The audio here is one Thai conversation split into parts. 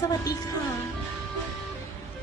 สวัสดีค่ะ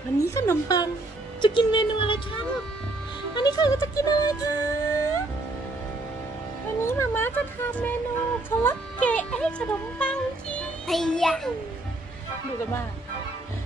วันนี้ขนมปัง จะกินเมนูอะไรคะลูกวันนี้ค่ะก็จะกินอะไรคะ วันนี้มาม่าจะทำเมนูคอลลาเกะให้ขนมปังกินไอ้ยะดูกันว่า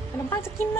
ขนมปังจะกินไหม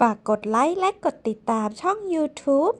ฝากกดไลค์และกดติดตามช่อง YouTube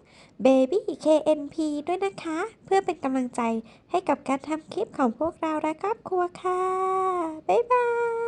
Baby KNP ด้วยนะคะ เพื่อเป็นกำลังใจให้กับการทำคลิปของพวกเราและครอบครัวค่ะ บ๊ายบาย